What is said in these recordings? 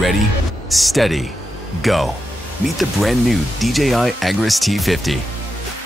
Ready, steady, go. Meet the brand new DJI Agras T50.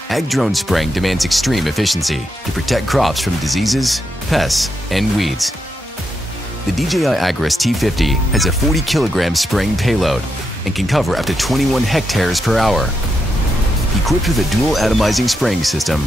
Ag drone spraying demands extreme efficiency to protect crops from diseases, pests, and weeds. The DJI Agras T50 has a 40 kilogram spraying payload and can cover up to 21 hectares per hour. Equipped with a dual atomizing spraying system,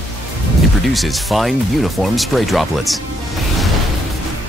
it produces fine, uniform spray droplets.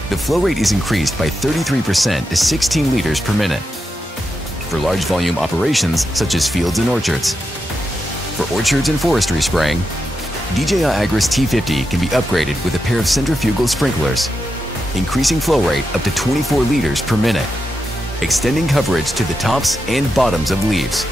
The flow rate is increased by 33% to 16 liters per minute. For large volume operations such as fields and orchards. For orchards and forestry spraying, DJI Agras T50 can be upgraded with a pair of centrifugal sprinklers, increasing flow rate up to 24 liters per minute, extending coverage to the tops and bottoms of leaves.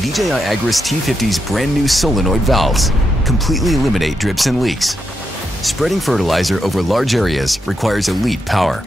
DJI Agras T50's brand new solenoid valves completely eliminate drips and leaks. Spreading fertilizer over large areas requires elite power.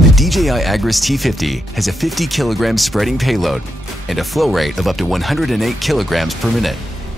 The DJI Agras T50 has a 50 kilogram spreading payload and a flow rate of up to 108 kilograms per minute.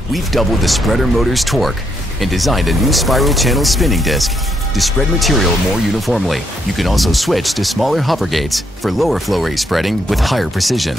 We've doubled the spreader motor's torque and designed a new spiral channel spinning disc to spread material more uniformly. You can also switch to smaller hopper gates for lower flow rate spreading with higher precision.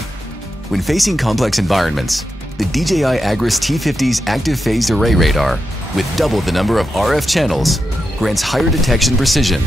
When facing complex environments, the DJI Agras T50's active phased array radar, with double the number of RF channels, grants higher detection precision.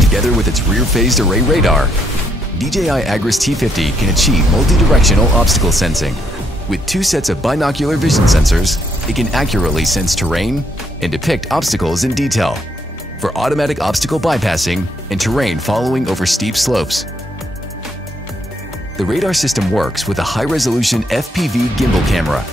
Together with its rear phased array radar, DJI Agras T50 can achieve multi-directional obstacle sensing. With two sets of binocular vision sensors, it can accurately sense terrain and depict obstacles in detail for automatic obstacle bypassing and terrain following over steep slopes. The radar system works with a high-resolution FPV gimbal camera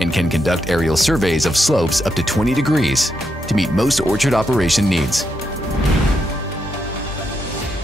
and can conduct aerial surveys of slopes up to 20 degrees to meet most orchard operation needs.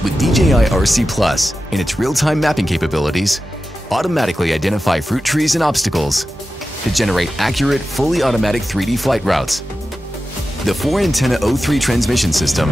With DJI RC Plus and its real-time mapping capabilities, automatically identify fruit trees and obstacles to generate accurate, fully automatic 3D flight routes. The 4-antenna O3 transmission system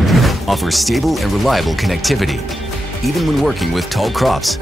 offers stable and reliable connectivity, even when working with tall crops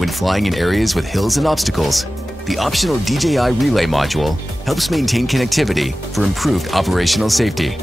when flying in areas with hills and obstacles, the optional DJI Relay module helps maintain connectivity for improved operational safety.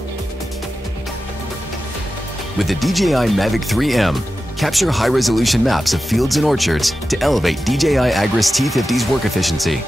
With the DJI Mavic 3M, capture high-resolution maps of fields and orchards to elevate DJI Agras T50's work efficiency.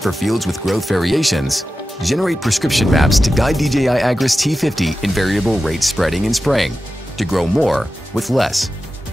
For fields with growth variations, generate prescription maps to guide DJI Agras T50 in variable rate spreading and spraying to grow more with less.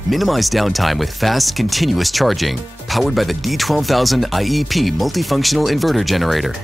Minimize downtime with fast, continuous charging, powered by the D12000 IEP multifunctional inverter generator.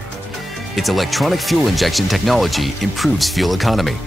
Its electronic fuel injection technology improves fuel economy.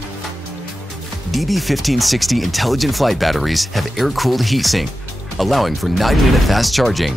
DB1560 intelligent flight batteries have air-cooled heatsink, allowing for 9-minute fast charging.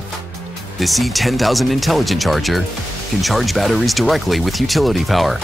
The C10000 intelligent charger can charge batteries directly with utility power.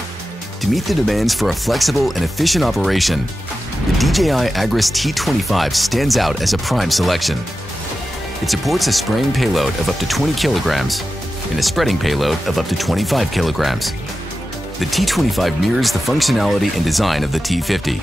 To meet the demands for a flexible and efficient operation, the DJI Agras T25 stands out as a prime selection. It supports a spraying payload of up to 20 kilograms and a spreading payload of up to 25 kilograms. The T25 mirrors the functionality and design of the T50,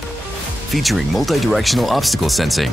featuring multi-directional obstacle sensing,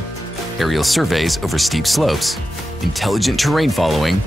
aerial surveys over steep slopes, intelligent terrain following,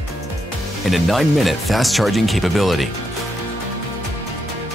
and a 9-minute fast charging capability.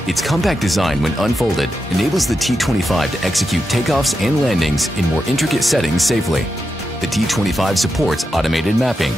Its compact design, when unfolded, enables the T25 to execute takeoffs and landings in more intricate settings safely. The T25 supports automated mapping,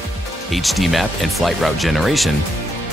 HD map and flight route generation,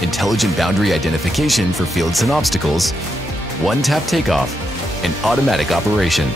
intelligent boundary identification for fields and obstacles, one-tap takeoff, and automatic operation.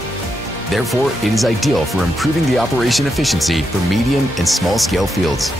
Therefore, it is ideal for improving the operation efficiency for medium and small-scale fields.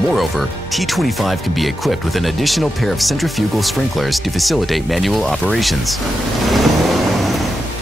Moreover, T25 can be equipped with an additional pair of centrifugal sprinklers to facilitate manual operations.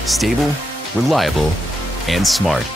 Stable, reliable, and smart.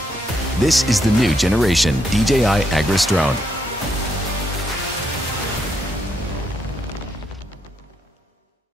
This is the new generation DJI Agras drone.